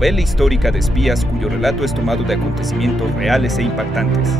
novela histórica de espías cuyo relato es tomado de acontecimientos reales e impactantes.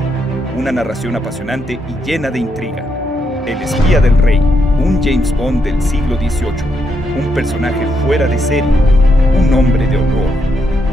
Una narración apasionante y llena de intriga. El espía del rey, un James Bond del siglo XVIII, un personaje fuera de serie, un hombre de honor,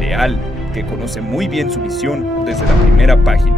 leal, que conoce muy bien su misión desde la primera página.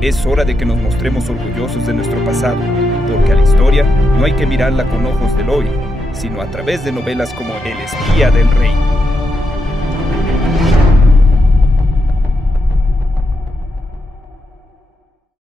Es hora de que nos mostremos orgullosos de nuestro pasado, porque a la historia no hay que mirarla con ojos del hoy, sino a través de novelas como El espía del rey,